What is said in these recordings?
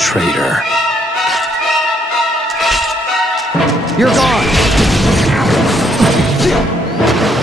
traitor. You're gone!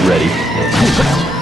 Ready?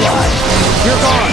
Fly. You're gone!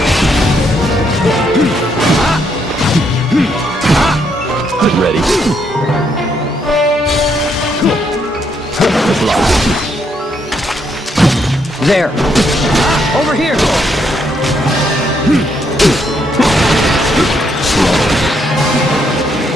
Ready? Fly. There! Over here!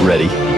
Ready? Ready?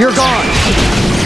You're gone!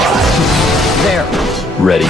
Fly. There! Ready?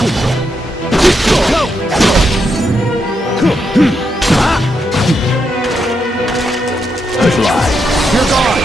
Fly. You're gone!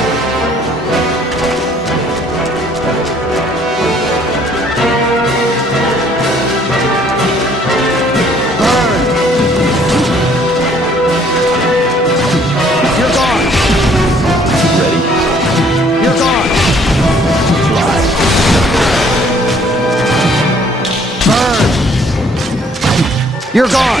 You're gone!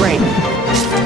Ready? Strength!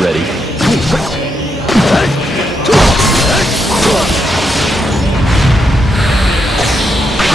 Ready?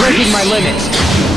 Breaking my limits!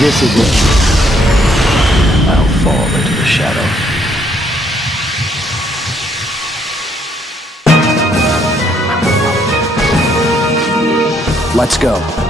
This is it. I'll fall into the shadow. Let's go.